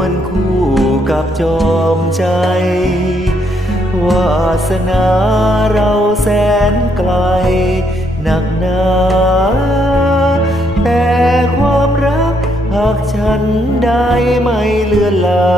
วนคู่กับจอมใจ วาสนาเราแสนไกลหนักหนาแต่ความรักหากฉันได้ไม่เลือนลา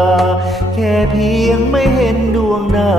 แค่เพียงไม่เห็นดวงหน้า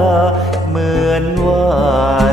เหมือนว่าจ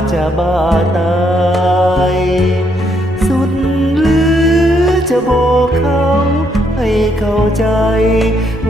ะบ้า ใจ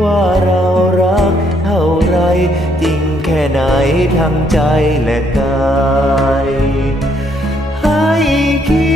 ว่าเรารักเท่าไร จริงแค่ไหนทั้งใจและกายให้คิ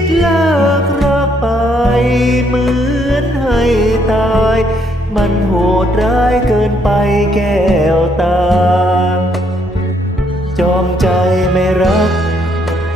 ดเลิกรักไปเหมือนให้ตาย มันโหดร้ายเกินไปแก้วตา จอมใจไม่รัก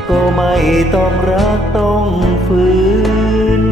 ก็ไม่ต้องรักต้องฝืน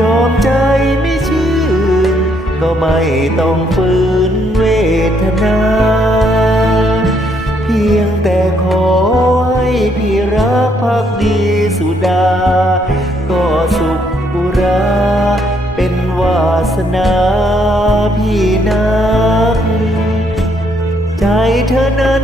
จอมใจไม่ ก็ไม่ต้องฝืนเวทนา เพียงแต่ขอให้พี่รักพักดีสุดา ก็สุขบุราเป็นวาสนาพี่นัก ใจเธอนั้น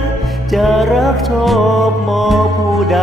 จะรักชอบมอผู้ใด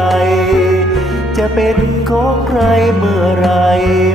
จะเป็นของใครเมื่อไร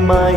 ไม่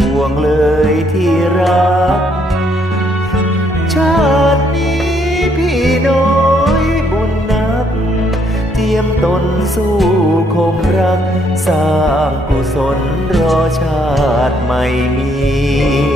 ห่วงเลยที่รัก ยมตนสู้คงรัก สร้างกุศลรอชาติไม่มี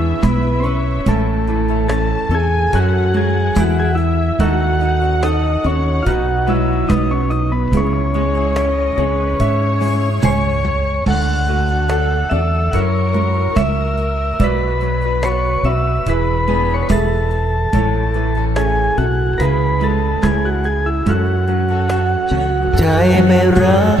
ใจไม่รัก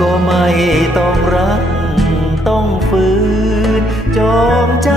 ก็ไม่ต้องรัก ต้องฝืน จอมใจ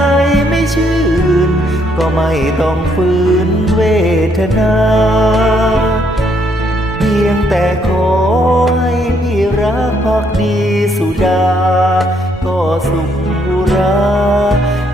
ไม่ชื่น ก็ไม่ต้องฝืนเวทนา เพียงแต่ขอให้พี่รักพักดีสุดา ก็สุขุรา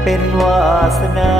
เป็นวาสนา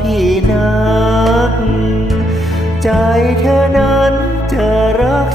พี่นัก ใจเธอ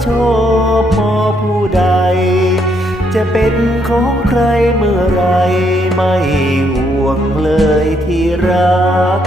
ชอบมอผู้ใด จะเป็นของใครเมื่อไรไม่ห่วงเลยที่รัก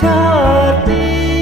ชาตินี้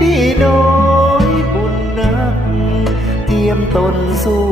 พี่น้อยบุญนัก เตรียมตนสู้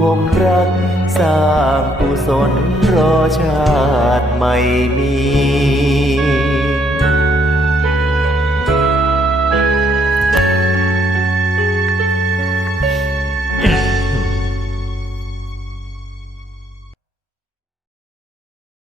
คมรัก สร้างกุศลรอชาติไม่มี